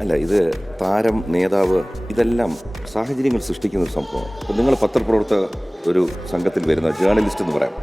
അല്ല ഇത് താരം നേതാവ് ഇതെല്ലാം സാഹചര്യങ്ങൾ സൃഷ്ടിക്കുന്ന ഒരു സംഭവം ഇപ്പം നിങ്ങൾ പത്രപ്രവർത്തക ഒരു സംഘത്തിൽ വരുന്ന ജേർണലിസ്റ്റ് എന്ന് പറയാം.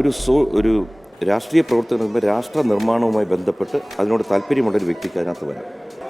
ഒരു സോ ഒരു രാഷ്ട്രീയ പ്രവർത്തകർ രാഷ്ട്ര നിർമ്മാണവുമായി ബന്ധപ്പെട്ട് അതിനോട് താല്പര്യമുള്ള ഒരു വ്യക്തിക്ക് അതിനകത്ത് വരാം.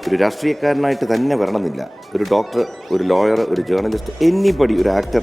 ഒരു രാഷ്ട്രീയക്കാരനായിട്ട് തന്നെ വരണമെന്നില്ല. ഒരു ഡോക്ടർ ഒരു ലോയർ ഒരു ജേർണലിസ്റ്റ് എനിബടി ഒരു ആക്ടർ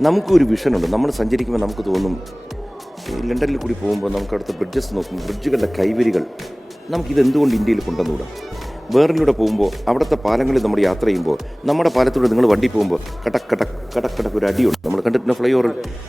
നമുക്കൊരു വിഷനുണ്ട് നമ്മൾ സഞ്ചരിക്കുമ്പോൾ നമുക്ക് തോന്നും ലണ്ടനിൽ കൂടി പോകുമ്പോൾ നമുക്ക് അടുത്ത ബ്രിഡ്ജസ് നോക്കും ബ്രിഡ്ജുകളുടെ കൈവരികൾ നമുക്കിത് എന്തുകൊണ്ട് ഇന്ത്യയിൽ കൊണ്ടുവന്നുകൂടാ? വേറിലൂടെ പോകുമ്പോൾ അവിടുത്തെ പാലങ്ങളിൽ നമ്മൾ യാത്ര ചെയ്യുമ്പോൾ നമ്മുടെ പാലത്തിലൂടെ നിങ്ങൾ വണ്ടി പോകുമ്പോൾ കടക് കടക് കടക് കടക് ഒരു അടിയുണ്ട്. നമ്മൾ കണ്ടിട്ടുണ്ട് ഫ്ലൈ ഓവർ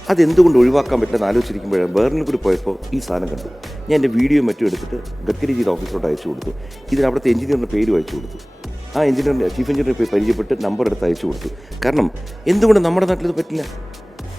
അതെന്തുകൊണ്ട് ഒഴിവാക്കാൻ പറ്റില്ലെന്ന് ആലോചിച്ചിരിക്കുമ്പോഴാണ് കൂടി പോയപ്പോൾ ഈ സാധനം കണ്ടു. ഞാൻ എന്റെ വീഡിയോ മറ്റും എടുത്തിട്ട് ഗഡ്കരി ജീത ഓഫീസിലോട്ട് അയച്ചു കൊടുത്തു. ഇതിന് അവിടുത്തെ എഞ്ചിനീയറിന്റെ പേര് അയച്ചു കൊടുത്തു. ആ എഞ്ചിനീയറിന്റെ ചീഫ് എഞ്ചിനീയർ പോയി പരിചയപ്പെട്ട് നമ്പർ എടുത്ത് അയച്ചു കൊടുത്തു. കാരണം എന്തുകൊണ്ട് നമ്മുടെ നാട്ടിൽ ഇത് പറ്റില്ല?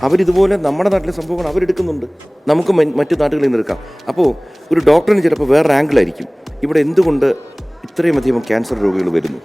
അവരിതുപോലെ നമ്മുടെ നാട്ടിലെ സംഭവങ്ങൾ അവരെടുക്കുന്നുണ്ട്. നമുക്ക് മറ്റു നാട്ടുകളിൽ നിന്ന് എടുക്കാം അപ്പോൾ ഒരു ഡോക്ടറിന് ചിലപ്പോൾ വേറെ റാങ്കിലായിരിക്കും ഇവിടെ എന്തുകൊണ്ട് ഇത്രയും അധികം ക്യാൻസർ രോഗികൾ വരുന്നു.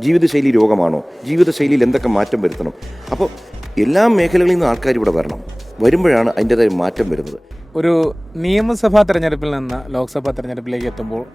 ജീവിതശൈലി രോഗമാണോ? ജീവിതശൈലിയിൽ എന്തൊക്കെ മാറ്റം വരുത്തണം? അപ്പോൾ എല്ലാ മേഖലകളിൽ നിന്നും ആൾക്കാർ ഇവിടെ വരണം. വരുമ്പോഴാണ് അതിന്റെതായ മാറ്റം വരുന്നത്. ഒരു നിയമസഭാ തെരഞ്ഞെടുപ്പിൽ നിന്ന് ലോക്സഭാ തെരഞ്ഞെടുപ്പിലേക്ക് എത്തുമ്പോൾ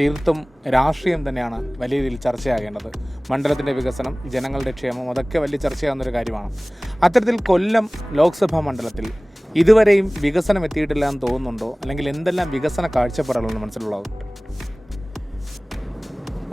തീർത്തും രാഷ്ട്രീയം തന്നെയാണ് വലിയ രീതിയിൽ ചർച്ചയാകേണ്ടത്. മണ്ഡലത്തിന്റെ വികസനം ജനങ്ങളുടെ ക്ഷേമം അതൊക്കെ വലിയ ചർച്ചയാകുന്നൊരു കാര്യമാണ്. അത്തരത്തിൽ കൊല്ലം ലോക്സഭാ മണ്ഡലത്തിൽ ഇതുവരെയും വികസനം എത്തിയിട്ടില്ല എന്ന് തോന്നുന്നുണ്ടോ? അല്ലെങ്കിൽ എന്തെല്ലാം വികസന കാഴ്ചപ്പാടുകളാണ് മനസ്സിലുള്ളത്?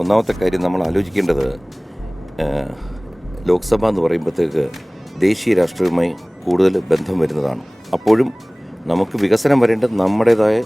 ഒന്നാമത്തെ കാര്യം നമ്മൾ ആലോചിക്കേണ്ടത് ലോക്സഭ എന്ന് പറയുമ്പോഴത്തേക്ക് ദേശീയ രാഷ്ട്രീയവുമായി കൂടുതൽ ബന്ധം വരുന്നതാണ്. അപ്പോഴും നമുക്ക് വികസനം വരേണ്ടത് നമ്മുടേതായ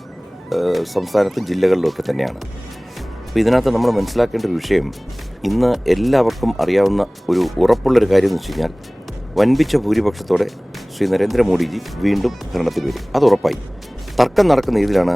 സംസ്ഥാനത്തും ജില്ലകളിലുമൊക്കെ തന്നെയാണ്. അപ്പോൾ ഇതിനകത്ത് നമ്മൾ മനസ്സിലാക്കേണ്ട ഒരു വിഷയം ഇന്ന് എല്ലാവർക്കും അറിയാവുന്ന ഒരു ഉറപ്പുള്ളൊരു കാര്യം എന്ന് വെച്ച് കഴിഞ്ഞാൽ വൻപിച്ച ഭൂരിപക്ഷത്തോടെ ശ്രീ നരേന്ദ്രമോദിജി വീണ്ടും ഭരണത്തിൽ വരും. അത് ഉറപ്പായി. തർക്കം നടക്കുന്ന ഇതിലാണ്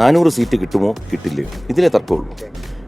നാനൂറ് സീറ്റ് കിട്ടുമോ കിട്ടില്ലയോ? ഇതിലേ തർക്കമുള്ളൂ.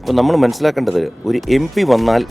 അപ്പോൾ നമ്മൾ മനസ്സിലാക്കേണ്ടത് ഒരു എം പി വന്നാൽ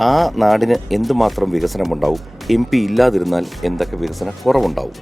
ആ നാടിന് എന്തുമാത്രം വികസനമുണ്ടാവും? എം പി ഇല്ലാതിരുന്നാൽ എന്തൊക്കെ വികസന കുറവുണ്ടാവും?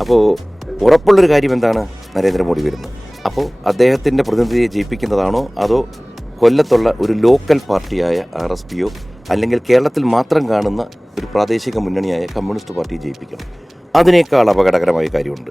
അപ്പോൾ ഉറപ്പുള്ളൊരു കാര്യം എന്താണ്? നരേന്ദ്രമോദി വരുന്നത് അപ്പോൾ അദ്ദേഹത്തിന്റെ പ്രതിനിധിയെ ജയിപ്പിക്കുന്നതാണോ? അതോ കൊല്ലത്തുള്ള ഒരു ലോക്കൽ പാർട്ടിയായ ആർ എസ് പിയോ അല്ലെങ്കിൽ കേരളത്തിൽ മാത്രം കാണുന്ന ഒരു പ്രാദേശിക മുന്നണിയായ കമ്മ്യൂണിസ്റ്റ് പാർട്ടിയെ ജയിപ്പിക്കണം? അതിനേക്കാൾ അപകടകരമായ കാര്യമുണ്ട്.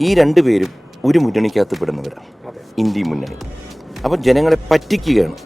ഈ രണ്ടുപേരും ഒരു മുന്നണിക്കകത്ത് പെടുന്നവരാണ്. ഇന്ത്യ മുന്നണി. അപ്പം ജനങ്ങളെ പറ്റിക്കുകയാണ്.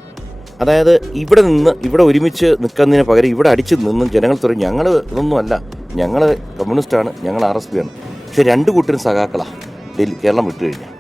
അതായത് ഇവിടെ നിന്ന് ഇവിടെ ഒരുമിച്ച് നിൽക്കുന്നതിന് പകരം ഇവിടെ അടിച്ച് നിന്നും ജനങ്ങൾ പറയും ഞങ്ങൾ ഇതൊന്നും അല്ല. ഞങ്ങൾ കമ്മ്യൂണിസ്റ്റാണ് ഞങ്ങൾ ആർ എസ് പി ആണ്. പക്ഷെ രണ്ട് കൂട്ടരും സഖാക്കളാണ് ഡൽഹി കേരളം വിട്ടു കഴിഞ്ഞാൽ.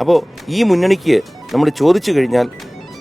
അപ്പോൾ ഈ മുന്നണിക്ക് നമ്മൾ ചോദിച്ചു കഴിഞ്ഞാൽ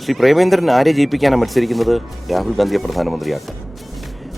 ശ്രീ പ്രേമേന്ദ്രൻ ആരെ ജയിപ്പിക്കാനാണ് മത്സരിക്കുന്നത്? രാഹുൽ ഗാന്ധിയെ പ്രധാനമന്ത്രിയാക്കാൻ.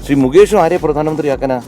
ശ്രീ മുകേഷും ആരെ പ്രധാനമന്ത്രിയാക്കാനാ?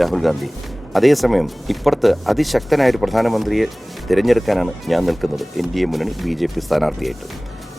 രാഹുൽ ഗാന്ധി. അതേസമയം ഇപ്പുറത്ത് അതിശക്തനായ ഒരു പ്രധാനമന്ത്രിയെ തിരഞ്ഞെടുക്കാനാണ് ഞാൻ നിൽക്കുന്നത്. എൻ ഡി എ മുന്നണി ബി ജെ പി സ്ഥാനാർത്ഥിയായിട്ട്.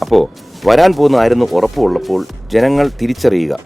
അപ്പോൾ വരാൻ പോകുന്നതായിരുന്നു ഉറപ്പുള്ളപ്പോൾ ജനങ്ങൾ തിരിച്ചറിയുക.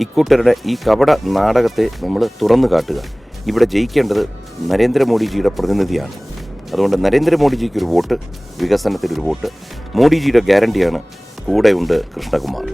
ഇക്കൂട്ടരുടെ ഈ കപട നാടകത്തെ നമ്മൾ തുറന്നു കാട്ടുക. ഇവിടെ ജയിക്കേണ്ടത് നരേന്ദ്രമോദിജിയുടെ പ്രതിനിധിയാണ്. അതുകൊണ്ട് നരേന്ദ്രമോദിജിക്ക് ഒരു വോട്ട് വികസനത്തിനൊരു വോട്ട്. മോഡിജിയുടെ ഗ്യാരണ്ടിയാണ് കൂടെയുണ്ട് കൃഷ്ണകുമാർ.